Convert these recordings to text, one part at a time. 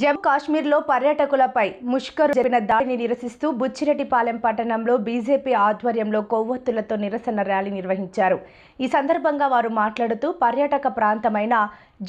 జమ్మూ కాశ్మీర్లో పర్యాటకులపై ముష్కరు జరిపిన దాడిని నిరసిస్తూ బుచ్చిరెడ్డిపాలెం పట్టణంలో బీజేపీ ఆధ్వర్యంలో కొవ్వొత్తులతో నిరసన ర్యాలీ నిర్వహించారు. ఈ సందర్భంగా వారు మాట్లాడుతూ పర్యాటక ప్రాంతమైన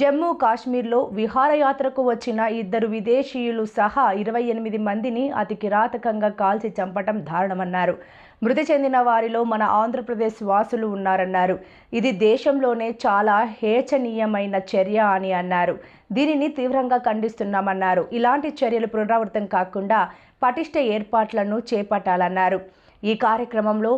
జమ్మూ కాశ్మీర్లో విహారయాత్రకు వచ్చిన ఇద్దరు విదేశీయులు సహా ఇరవై ఎనిమిది మందిని అతి కిరాతకంగా కాల్చి చంపటం దారుణమన్నారు. మృతి చెందిన వారిలో మన ఆంధ్రప్రదేశ్ వాసులు ఉన్నారన్నారు. ఇది దేశంలోనే చాలా హేచనీయమైన చర్య అని అన్నారు. దీనిని తీవ్రంగా ఖండిస్తున్నామన్నారు. ఇలాంటి చర్యలు పునరావృతం కాకుండా పటిష్ట ఏర్పాట్లను చేపట్టాలన్నారు. ఈ కార్యక్రమంలో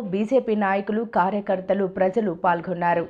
బీజేపీ నాయకులు కార్యకర్తలు ప్రజలు పాల్గొన్నారు.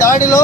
దాడిలో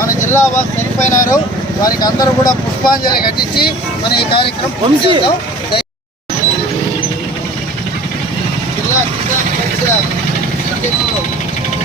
మన జిల్లా వారు చనిపోయినారు. వారికి అందరూ కూడా పుష్పాంజలి ఘటించి మన ఈ కార్యక్రమం పూర్తి చేద్దాం. దయ- జిల్లా క్రీడా అధ్యక్షుల అధ్యక్షులు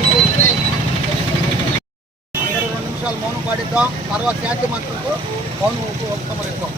శ్రీ వినయ్. అందరూ రెండు నిమిషాలు మౌనం పాడిద్దాం తర్వాత శాంతి మంత్రులకు మౌనం ఉపసంహరిద్దాం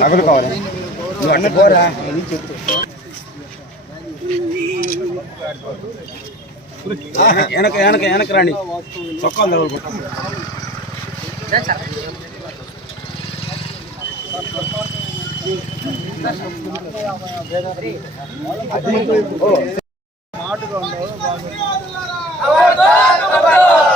అక్కడ కావాలి నువ్వు అన్న పోరా వెనక వెనక వెనక రాండి. చొక్కాలు తగలుకుంటా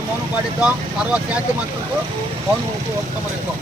అందరూ రెండు నిమిషాలు మౌనం పాడిద్దాం తర్వాత శాంతి మంత్రులకు మౌనం ఉపసంహరిద్దాం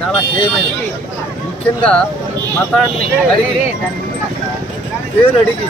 చాలా హేయమైనది ముఖ్యంగా మతాన్ని పేరు అడిగి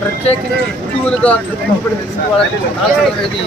ప్రత్యేకించి హిందువులుగా గుర్తింపబడిన వాళ్ళకి అనేది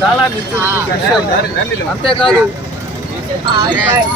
చాలా విషయం అంతేకాదు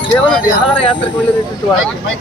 కేవలం విహారయాత్రకు వెళ్ళినటువంటి వాళ్ళని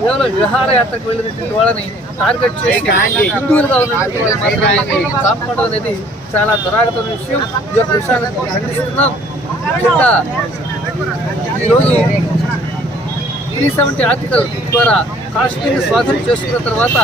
కేవలం విహారయాత్రకు వెళ్ళినటువంటి వాళ్ళని టార్గెట్ చేసి హిందువులుగా ఉన్నటువంటి వాళ్ళని కాపాడడం అనేది చాలా దురాగతమైన విషయం. ఈ యొక్క విషయాన్ని ఖండిస్తున్నాం. ముఖ్యంగా ఈరోజు త్రీ సెవెంటీ ఆర్టికల్ ద్వారా కాశ్మీర్ స్వాధీనం చేసుకున్న తర్వాత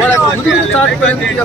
వాళ్ళకి ముదుగులు చాటుకునేందుకు ఈ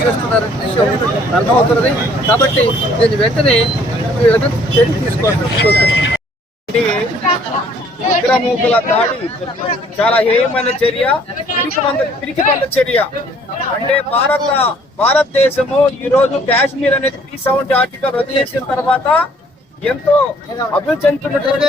చేస్తున్నారనే విషయం అర్థమవుతున్నది. కాబట్టి దీన్ని వెంటనే చర్య తీసుకోవాలి కోరుతున్నాం ఉగ్రమూకుల దాడి. చాలా హేయమైన చర్య. పిరికి మంద పిరికి చర్య. అంటే భారత భారతదేశము ఈ రోజు కాశ్మీర్ అనేది త్రీ సెవెంటీ ఆర్టికల్ రద్దు చేసిన తర్వాత ఎంతో అభివృద్ధి చెందుతున్నటువంటి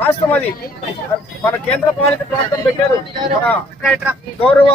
రాష్ట్రం అది. మన కేంద్ర పాలిత ప్రాంతం పెట్టారు. గౌరవ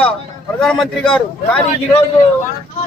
ప్రధానమంత్రి గారు. కానీ ఈ రోజు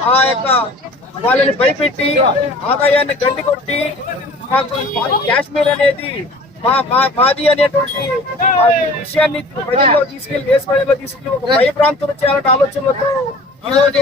ఆ యొక్క వాళ్ళని భయపెట్టి ఆదాయాన్ని గండి కొట్టి మాకు కాశ్మీర్ అనేది మా మా మాది అనేటువంటి విషయాన్ని ప్రజల్లో తీసుకెళ్ళి దేశ ప్రజల్లో తీసుకెళ్ళి ఒక భయభ్రాంతులు చేయాలనే ఆలోచనలతో ఈ రోజు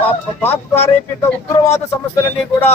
పా- పాక్ ప్రారేపిత ఉగ్రవాద సమస్యలన్నీ కూడా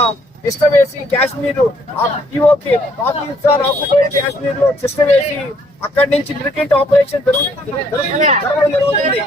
ఇష్టవేసి కాశ్మీర్ పిఓకే పాకిస్తాన్ ఆక్యుపైడ్ కాశ్మీర్లో వేసి అక్కడి నుంచి మిలిటెంట్ ఆపరేషన్ జరగడం జరుగుతుంది.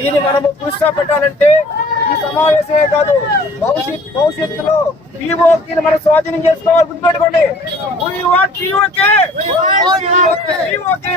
దీన్ని మనము దృష్టి పెట్టాలంటే ఈ సమావేశమే కాదు భవిష్యత్ భవిష్యత్తులో పిఓకి మనం స్వాధీనం చేసుకోవాలి గుర్తుపెట్టుకోండి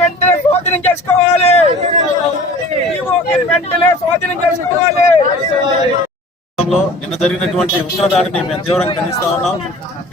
వెంటనే స్వాధీనం చేసుకోవాలి. POK వెంటనే స్వాధీనం చేసుకోవాలి. ప్రాంతంలో నిన్న జరిగినటువంటి ఉగ్రదాడిని మేము తీవ్రంగా ఖండిస్తా ఉన్నాం.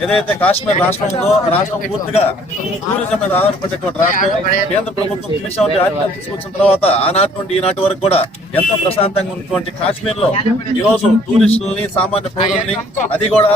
ఏదైతే కాశ్మీర్ రాష్ట్రం ఉందో రాష్ట్రం పూర్తిగా టూరిజం మీద ఆధారపడేటువంటి రాష్ట్రం. కేంద్ర ప్రభుత్వం త్రిశాంతి ఆర్టికల్ తీసుకొచ్చిన తర్వాత ఆనాటి నుండి ఈనాటి వరకు కూడా ఎంతో ప్రశాంతంగా ఉన్నటువంటి కాశ్మీర్లో ఈరోజు రోజు టూరిస్టులని సామాన్య పౌరుల్ని అది కూడా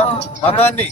మతాన్ని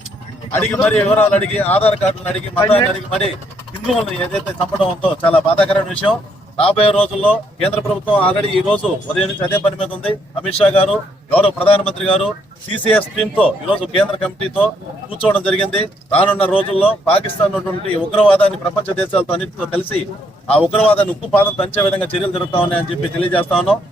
అడిగి మరి వివరాలు అడిగి ఆధార్ కార్డులను అడిగి మతాన్ని అడిగి మరి హిందువులను ఏదైతే చంపడం ఉందో చాలా బాధాకరమైన విషయం. రాబోయే రోజుల్లో కేంద్ర ప్రభుత్వం ఆల్రెడీ ఈ రోజు ఉదయం నుంచి అదే పని మీద ఉంది. అమిత్ షా గారు గౌరవ ప్రధానమంత్రి గారు సిసిఎస్ టీమ్తో ఈ రోజు కేంద్ర కమిటీతో కూర్చోవడం జరిగింది. రానున్న రోజుల్లో పాకిస్తాన్ ఉన్నటువంటి ఉగ్రవాదాన్ని ప్రపంచ దేశాలతో అన్నింటితో కలిసి ఆ ఉగ్రవాదాన్ని ఉక్కుపాదం తంచే విధంగా చర్యలు జరుగుతా ఉన్నాయని చెప్పి తెలియజేస్తా ఉన్నాం.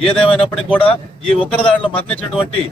ఏదేమైనప్పటికీ కూడా ఈ ఉగ్రదాడిలో మరణించినటువంటి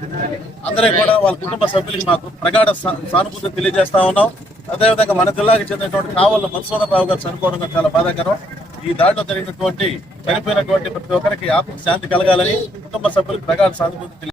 అందరికీ కూడా వాళ్ళ కుటుంబ సభ్యులకి మాకు ప్రగాఢ సా- సానుభూతి తెలియజేస్తా ఉన్నాం. అదేవిధంగా మన జిల్లాకి చెందినటువంటి కావల మధుసూదన్ రావు గారు చనిపోవడం చాలా బాధాకరం. ఈ దాడిలో జరిగినటువంటి చనిపోయినటువంటి ప్రతి ఒక్కరికి ఆత్మ శాంతి కలగాలని కుటుంబ సభ్యులకు ప్రగాఢ సానుభూతి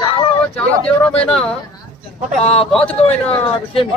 చాలా చాలా తీవ్రమైన ఆ, ఘాతుకమైన విషయం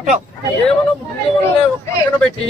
కేవలం హిందువులనే పక్కన పెట్టి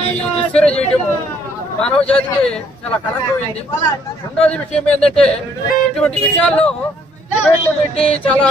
ఈ చేయడం మానవ జాతికి చాలా కళంకమైంది రెండోది విషయం ఏంటంటే ఇటువంటి విషయాల్లో డిబేట్లు పెట్టి చాలా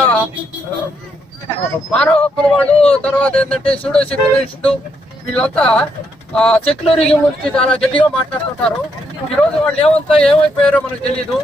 మానవ హక్కుల వాళ్ళు తర్వాత ఏంటంటే సూడో సెక్యులరిస్టు వీళ్ళంతా సెక్యులరిజం గురించి చాలా గట్టిగా మాట్లాడుతుంటారు. ఈ రోజు వాళ్ళు ఏమంతా ఏమైపోయారో మనకు తెలియదు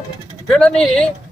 వీళ్ళని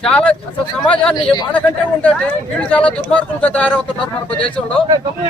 చాలా అసలు సమాజాన్ని వాళ్ళకంటే ఉంటే వీళ్ళు చాలా దుర్మార్గులుగా తయారవుతున్నారు మనకు దేశంలో.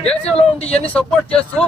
దేశంలో ఉండి ఇవన్నీ సపోర్ట్ చేస్తూ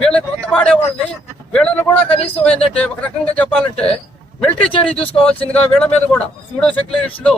వీళ్ళకి కొత్తపాడే వాళ్ళని వీళ్ళని కూడా కనీసం ఏంటంటే ఒక రకంగా చెప్పాలంటే మిలిటరీ చర్య తీసుకోవాల్సిందిగా వీళ్ళ మీద కూడా సూడో సెక్యులరిస్టులు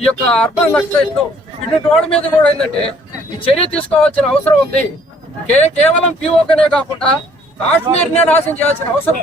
ఈ యొక్క అర్బన్ నక్సైట్లు ఇటువంటి వాళ్ళ మీద కూడా ఏంటంటే ఈ చర్య తీసుకోవాల్సిన అవసరం ఉంది. కేవలం పిఓకనే కాకుండా కాశ్మీర్ నే నాశనం చేయాల్సిన అవసరం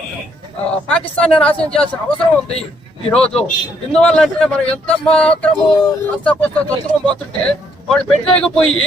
ఆ, పాకిస్తాన్ నాశనం చేయాల్సిన అవసరం ఉంది ఈరోజు. ఎందువల్ల అంటే మనం ఎంత మాత్రము కాస్త కోస్త తొలగం పోతుంటే వాళ్ళు పెట్టలేకపోయి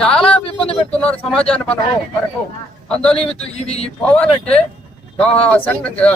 చాలా ఇబ్బంది పెడుతున్నారు సమాజాన్ని మనము మనకు. అందువల్ల ఇవి ఇవి పోవాలంటే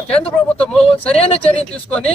కేంద్ర ప్రభుత్వము సరైన చర్య తీసుకొని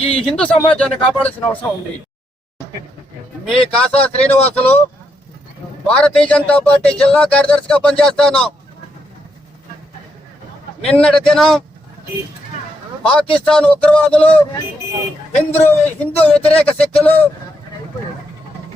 ఈ హిందూ సమాజాన్ని కాపాడాల్సిన అవసరం ఉంది. మీ కాసా శ్రీనివాసులు భారతీయ జనతా పార్టీ జిల్లా కార్యదర్శిగా పనిచేస్తాను నిన్నటి దినం పాకిస్తాన్ ఉగ్రవాదులు హిందూ హిందూ వ్యతిరేక శక్తులు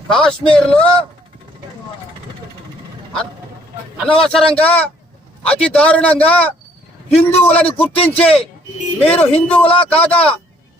కాశ్మీర్లో అనవసరంగా అతి దారుణంగా హిందువులని గుర్తించి మీరు హిందువులా కాదా?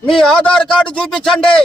మీ ఆధార్ కార్డు చూపించండి.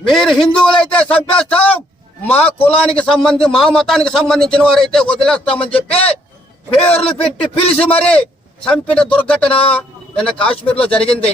మీరు హిందువులైతే చంపేస్తాం. మా కులానికి సంబంధించి మా మతానికి సంబంధించిన వారైతే వదిలేస్తామని చెప్పి పేర్లు పెట్టి పిలిచి మరి చంపిన దుర్ఘటన నిన్న కాశ్మీర్లో జరిగింది.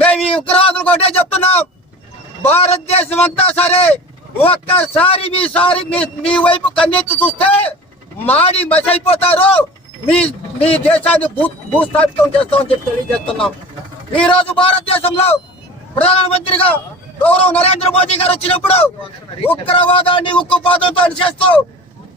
మేము ఈ ఉగ్రవాదులు ఒకటే చెప్తున్నాం. భారతదేశం అంతా సరే ఒక్కసారి మీసారి మీ మీ వైపు కన్నెత్తి చూస్తే మాడి మసైపోతారు. మీ మీ దేశాన్ని భూ భూస్థాపితం చేస్తామని చెప్పి తెలియజేస్తున్నాం. ఈ రోజు భారతదేశంలో ప్రధానమంత్రిగా గౌరవ నరేంద్ర మోదీ గారు వచ్చినప్పుడు ఉగ్రవాదాన్ని ఉక్కుపాదంతో చేస్తూ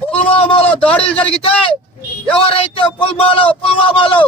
పుల్వామాలో దాడులు జరిగితే ఎవరైతే పుల్వామాలో పుల్వామాలో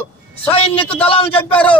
సైనిక దళాలను చంపారు.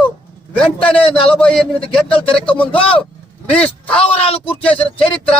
వెంటనే నలభై ఎనిమిది గంటలు తిరక్క ముందు మీ స్థావరాలు కూర్చేసిన చరిత్ర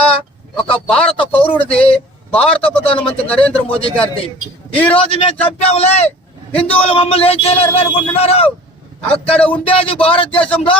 ఒక భారత పౌరుడిది భారత ప్రధానమంత్రి నరేంద్ర మోదీ గారిది. ఈ రోజు మేము చంపాములే. హిందువులు మమ్మల్ని ఏం చేయలేరు అనుకుంటున్నారు? అక్కడ ఉండేది భారతదేశంలో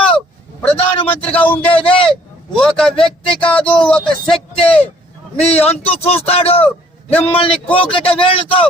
ప్రధానమంత్రిగా ఉండేది ఒక వ్యక్తి కాదు ఒక శక్తి. మీ అంతు చూస్తాడు. మిమ్మల్ని కోకట వేళ్ళతో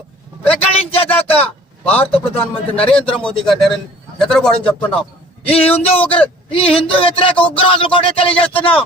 పెకలించేదాకా భారత ప్రధానమంత్రి నరేంద్ర మోదీ గారు నిద్రపోవడం చెప్తున్నాం. ఈ హిందూ ఉగ్ర ఈ హిందూ వ్యతిరేక ఉగ్రవాదులు కూడా తెలియజేస్తున్నాం.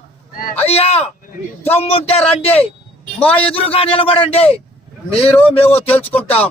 అయ్యా దమ్ముంటే రండి. మా ఎదురుగా నిలబడండి. మీరు మేము తెలుసుకుంటాం.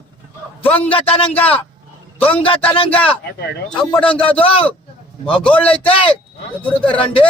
దొంగతనంగా దొంగతనంగా చంపడం కాదు. మగోళ్ళైతే ఎదురుగా రండి.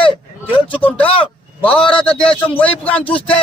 తేల్చుకుంటాం భారతదేశం వైపుగా చూస్తే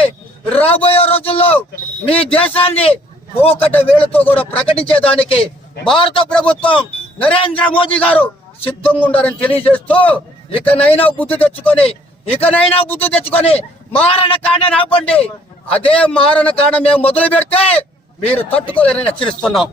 రాబోయే రోజుల్లో మీ దేశాన్ని ఒకట వేళతో కూడా ప్రకటించేదానికి భారత ప్రభుత్వం నరేంద్ర మోదీ గారు సిద్ధంగా ఉండాలని తెలియజేస్తూ ఇకనైనా బుద్ధి తెచ్చుకొని ఇకనైనా బుద్ధి తెచ్చుకొని మారణ కాండని ఆపండి. అదే మారణ కాండ మేము మొదలు పెడితే మీరు తట్టుకోలేరని హెచ్చరిస్తున్నాం.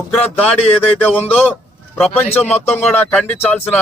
ఉగ్ర దాడి ఏదైతే ఉందో ప్రపంచం మొత్తం కూడా ఖండించాల్సిన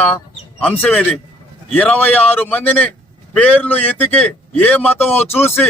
అంశం ఇది. ఇరవై ఆరు మందిని పేర్లు ఎతికి ఏ మతమో చూసి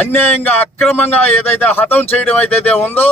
అన్యాయంగా అక్రమంగా ఏదైతే హతం చేయడం అయితే ఉందో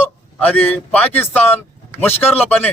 అది పాకిస్తాన్ ముష్కర్ల పని.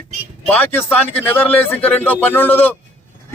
పాకిస్తాన్కి నిద్రలేసి ఇంక రెండో పని ఉండదు.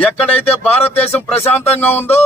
ఎక్కడైతే భారతదేశం ప్రశాంతంగా ఉందో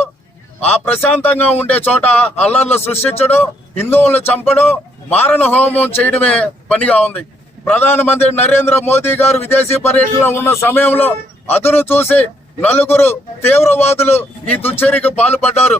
ఆ ప్రశాంతంగా ఉండే చోట అల్లర్లు సృష్టించడం హిందువులను చంపడం మారణ హోమం చేయడమే పనిగా ఉంది. ప్రధానమంత్రి నరేంద్ర మోదీ గారు విదేశీ పర్యటనలో ఉన్న సమయంలో అదును చూసి నలుగురు తీవ్రవాదులు ఈ దుశ్చర్యకు పాల్పడ్డారు.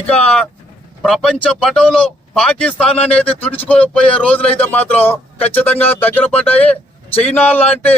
ఇక ప్రపంచ పటంలో పాకిస్తాన్ అనేది తుడుచుకోపోయే రోజులైతే మాత్రం ఖచ్చితంగా దగ్గర పడ్డాయి. చైనా లాంటి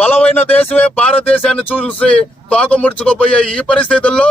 బలమైన దేశమే భారతదేశాన్ని చూసి తోక ముడుచుకోపోయే ఈ పరిస్థితుల్లో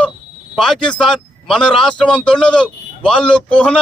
పాకిస్తాన్ మన రాష్ట్రం అంత ఉండదు. వాళ్ళు కుహన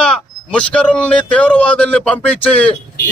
ముష్కరుల్ని తీవ్రవాదుల్ని పంపించి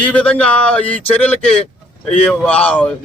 ఈ విధంగా ఈ చర్యలకి ఈ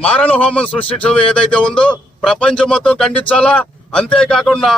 మారణ హోమం సృష్టించడం ఏదైతే ఉందో ప్రపంచం మొత్తం ఖండించాలా? అంతేకాకుండా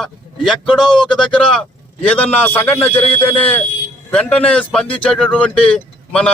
ఎక్కడో ఒక దగ్గర ఏదన్నా సంఘటన జరిగితేనే వెంటనే స్పందించేటటువంటి మన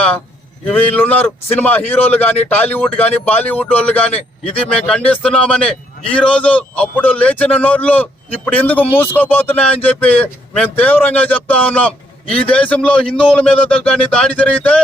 వీళ్ళున్నారు. సినిమా హీరోలు కానీ టాలీవుడ్ కానీ బాలీవుడ్ వాళ్ళు కానీ ఇది మేము ఖండిస్తున్నామని ఈ రోజు అప్పుడు లేచిన నోర్లు ఇప్పుడు ఎందుకు మూసుకోబోతున్నాయని చెప్పి మేము తీవ్రంగా చెప్తా ఉన్నాం. ఈ దేశంలో హిందువుల మీద కానీ దాడి జరిగితే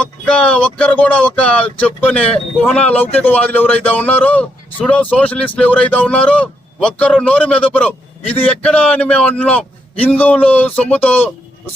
ఒక్క ఒక్కరు కూడా ఒక చెప్పుకునే కుహన లౌకికవాదులు ఎవరైతే ఉన్నారో సుడో సోషలిస్టులు ఎవరైతే ఉన్నారో ఒక్కరు నోరు మెదపరు. ఇది ఎక్కడా అని మేము అంటున్నాం. హిందువులు సొమ్ముతో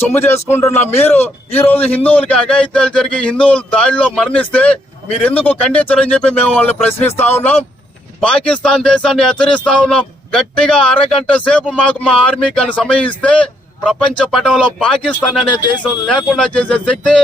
సొమ్ము చేసుకుంటున్న మీరు ఈ రోజు హిందువులకి అఘాయిత్యాలు జరిగి హిందువులు దాడిలో మరణిస్తే మీరు ఎందుకు ఖండించరని చెప్పి మేము వాళ్ళని ప్రశ్నిస్తా ఉన్నాం. పాకిస్తాన్ దేశాన్ని హెచ్చరిస్తా ఉన్నాం. గట్టిగా అరగంట సేపు మాకు మా ఆర్మీ కానీ సమయిస్తే ప్రపంచ పటంలో పాకిస్తాన్ అనే దేశం లేకుండా చేసే శక్తి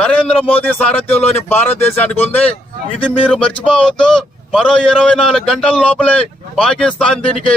నరేంద్ర మోదీ సారథ్యంలోని భారతదేశానికి ఉంది. ఇది మీరు మర్చిపోవద్దు. మరో ఇరవై నాలుగు గంటల లోపలే పాకిస్తాన్ దీనికి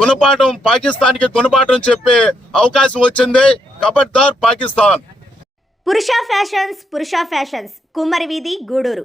గుణపాఠం పాకిస్తాన్కి గుణపాఠం చెప్పే అవకాశం వచ్చింది. కబడ్దార్ పాకిస్తాన్. పురుష ఫ్యాషన్స్ పురుష ఫ్యాషన్స్. కుమ్మరి వీధి గూడూరు.